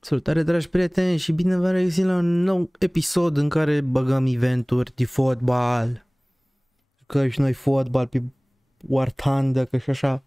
Salutare dragi prieteni și bine v-am regăsit la un nou episod în care băgăm eventuri de fotbal. Că și noi fotbal pe War Thunder, că și așa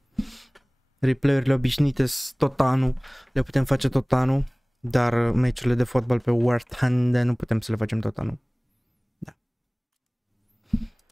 replay-urile obișnuite tot anul, le putem face tot anul, dar meciurile de fotbal pe War Thunder nu putem să le facem tot anul. Da.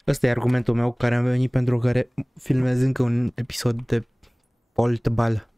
Ăsta e argumentul meu care am venit pentru care filmez încă un episod de fotbal.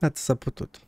Atât s-a putut.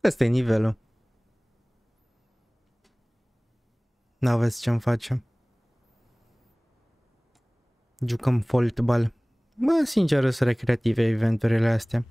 Asta e nivelul. N-aveți ce-mi face. Jucăm fotbal. Bă, sincer, sunt recreative eventurile astea.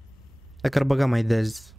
Dacă ar băga mai des.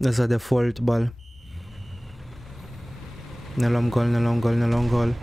Ăsta de fotbal. Ne luăm gol, ne luăm gol, ne luăm gol.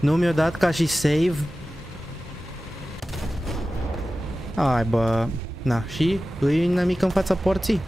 Nu mi-o dat ca și save Hai bă, na, și îi nimic în fața porții.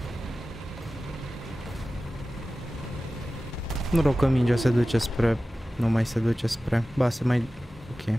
Nu rog că mingea se duce spre... Nu mai se duce spre... Ba, se mai... Ok.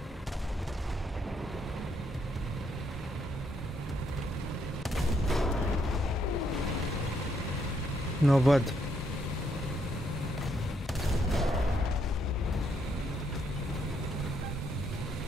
Nu o văd.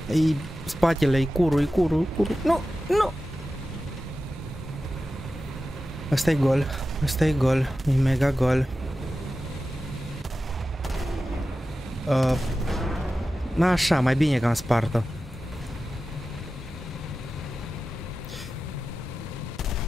E spatele, e curul, e curul, e curul. Nu, nu! Asta e gol. Asta e gol. E mega gol. Uh, așa, mai bine că am spart-o.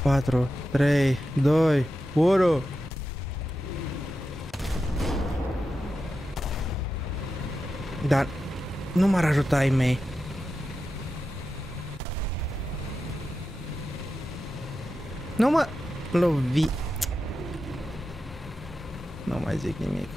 Patru, trei, doi, unu. Dar nu m-ar ajuta ai mei. Nu mă lovi. Nu mai zic nimic.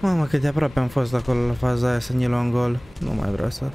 Mamă, cât de aproape am fost acolo la faza aia să ne luăm gol. Nu mai vreau să...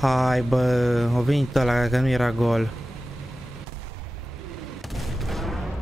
Hai bă, o venit ăla că nu era gol.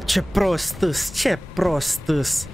Ce prostâs, ce prostâs.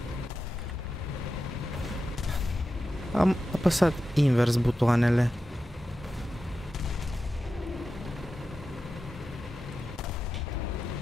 Am apăsat invers butoanele.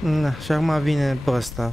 Na, și acum vine pe ăsta.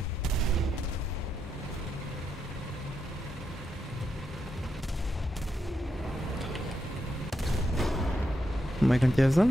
Mai contează?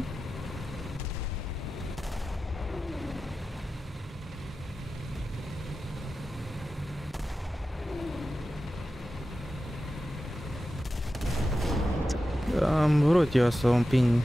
Am vrut eu să o împing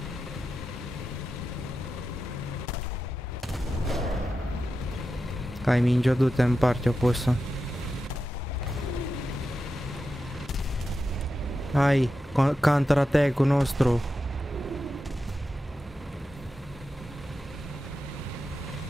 Hai mingea, du-te în partea opusă. Hai, counter-attack-ul nostru.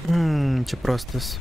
Hmm, ce prostăs.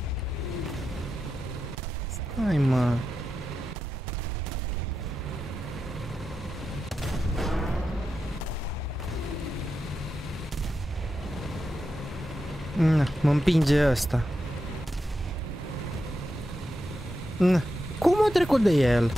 Stai, mă. Na, mă împinge ăsta. Cum a trecut de el?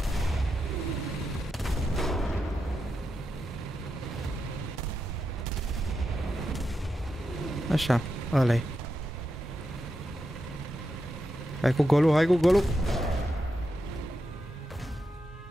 Așa, ăla -i. Hai cu golul, hai cu golul.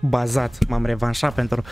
Bazat, m-am revanșat pentru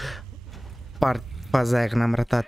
part faza aia când am ratat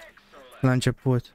la început.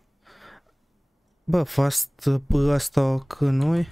Bă, fast pe ăsta că nu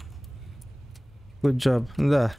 Good job, da.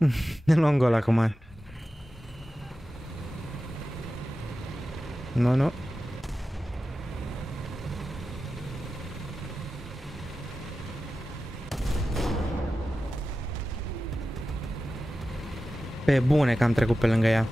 Ne luăm gol acum. Nu, nu. Pe bune că am trecut pe lângă ea.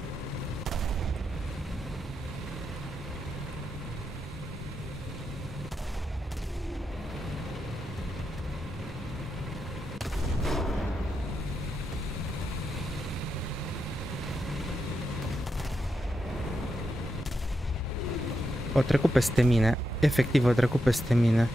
Ho trecut peste mine. Efectiv, au trecut peste mine.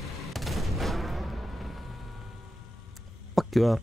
Fuck you up.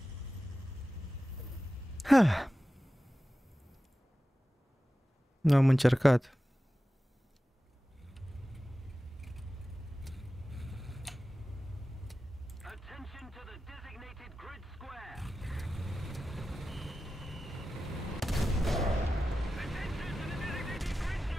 Ah. Nu am încercat.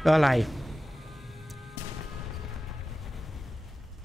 Ăla-i.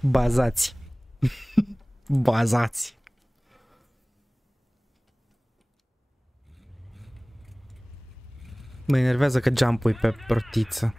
Bazați. Bazați. Mă enervează că jump pe portiță.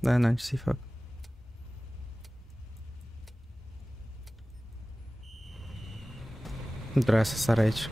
Da, n-am ce să-i fac. Nu trebuia să sar aici.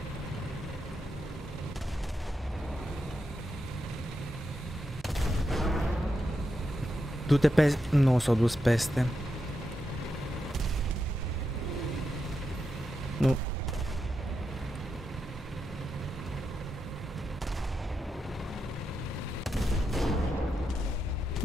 Du-te pe... Nu s-a dus peste. Nu.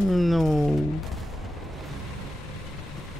Nu.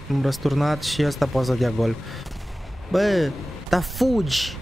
Am răsturnat și asta poate să dea gol. Bă, dar fugi!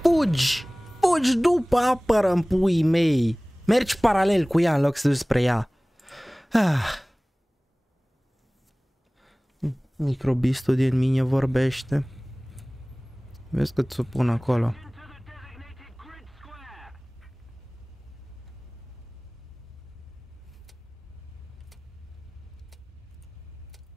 Fugi! Fugi după apără în puii mei! Mergi paralel cu ea în loc să duci spre ea. Ah. Microbistul din mine vorbește. Vezi că ți-o pun acolo.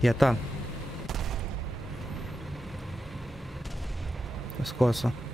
E a ta. Scos-o.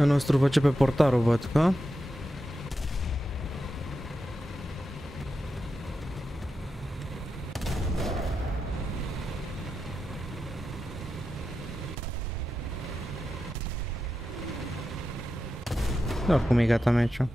A nostru face pe portarul, văd că. Da, cum e gata meciul.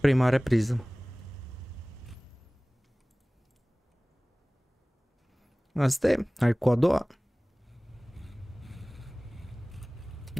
Prima repriză. Asta e. Hai cu a doua.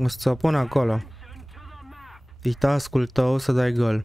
O să pun acolo. E task-ul tău să dai gol.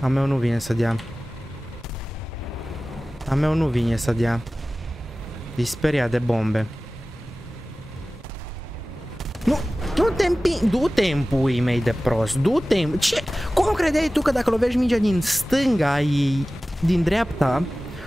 A meu nu vine să dea. A meu nu vine să dea. E speriat de bombe. Nu, nu te împing, du-te în puii mei de prost, du-te Ce? Cum credeai tu că dacă lovești mingea din stânga, din dreapta,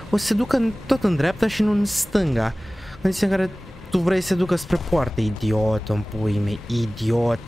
o să se ducă în, tot în dreapta și nu în stânga? Condiția în care tu vrei să se ducă spre poartă, idiot, în puii mei, idiot.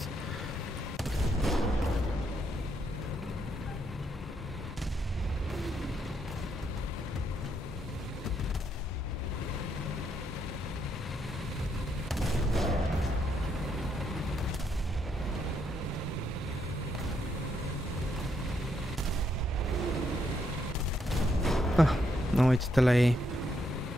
Ah, nu uite-te la ei.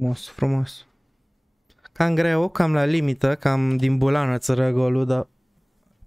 Frumos, frumos. Cam greu, cam la limită, cam din bulană țără golul, dar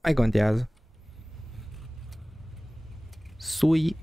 mai contează. Sui.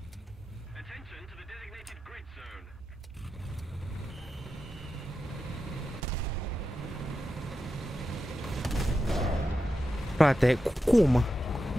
Frate, cum?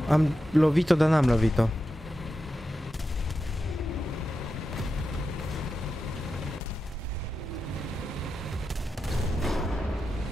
Am lovit-o, dar n-am lovit-o.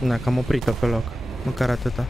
Na, că am oprit-o pe loc. Măcar atâta.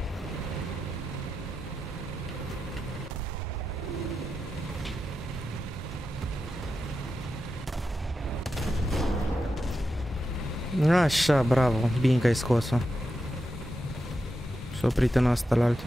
Așa, bravo. Bine că ai scos-o. S-a oprit în asta la alt.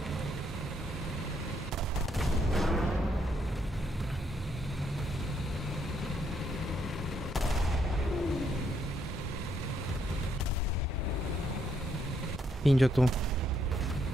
Pinge tu.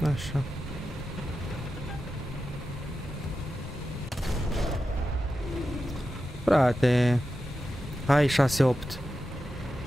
Așa. Frate. Hai 6-8.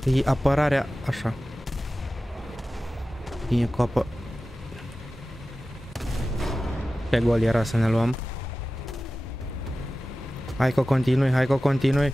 E apărarea așa. Bine copă. Pe gol era să ne luăm. Hai că continui, hai că continui.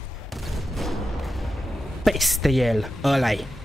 peste el. ăla -i.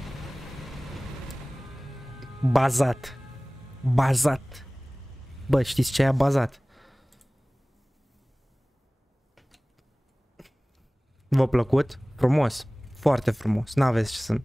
Bazat. Bazat. Bă, știți ce e bazat? V-a plăcut? Frumos. Foarte frumos. N-aveți ce să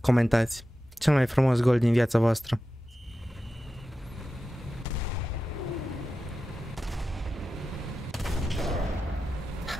comentați. Cel mai frumos gol din viața voastră.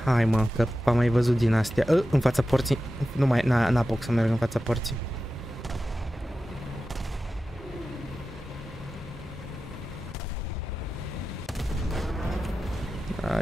Hai mă, că am mai văzut din astea. Uh, în fața porții. Nu mai, n-apuc să merg în fața porții.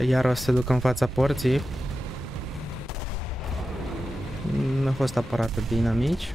Iar o să se duc în fața porții. Nu a fost apărată de inamici.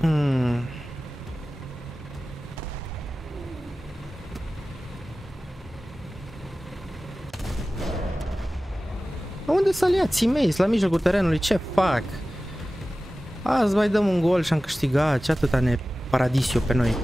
Hmm. Unde să-l ia? Ții mei, la mijlocul terenului, ce fac? Azi mai dăm un gol și am câștigat, ce atâta ne paradisiu pe noi.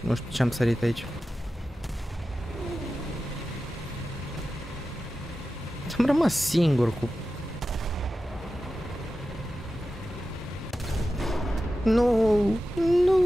Nu știu ce am sărit aici. Am rămas singur cu... Nu, nu.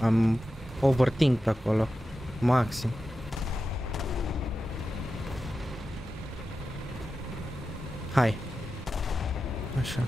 Am overthink acolo. Maxim. Hai. Așa.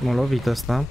M-a lovit asta.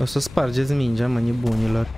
O să spargeți mingea, mă, nebunilor.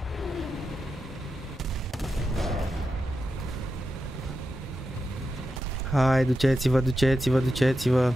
Hai, duceți-vă, duceți-vă, duceți-vă.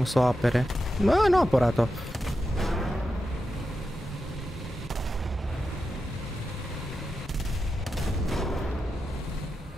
O să o apere. Bă, nu a apărat-o.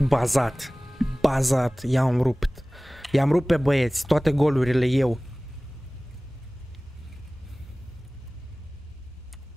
Bazat. Bazat. I-am rupt. I-am rupt pe băieți. Toate golurile eu.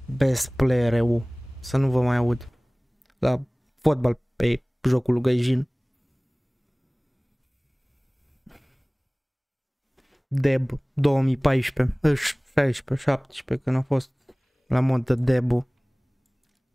Best player EU. Să nu vă mai aud. La fotbal pe jocul lui Gaijin. Deb 2014, 16, 17 când a fost la mod de Debu.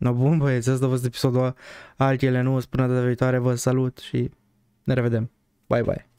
No, bun băieți, asta a fost episodul altele nu, până data viitoare, vă salut și ne revedem. Bye bye.